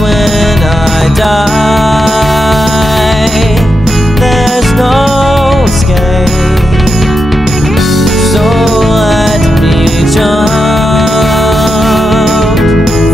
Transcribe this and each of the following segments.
when I die. There's no escape. So let me jump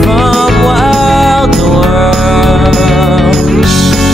from world to world.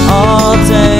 I'll take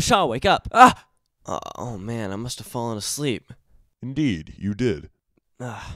Fashaw, wake up! Ah! Oh, oh man, I must have fallen asleep. Indeed, you did. Ah.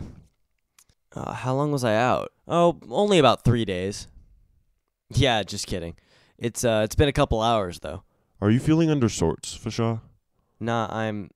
Uh, how long was I out? Oh, only about three days. Yeah, just kidding. It's uh, it's been a couple hours though. Are you feeling under sorts, Fashaw? Nah, I'm,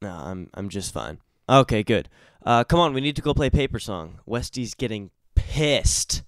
nah, I'm, I'm just fine. Okay, good. Uh, come on, we need to go play paper song. Westy's getting pissed.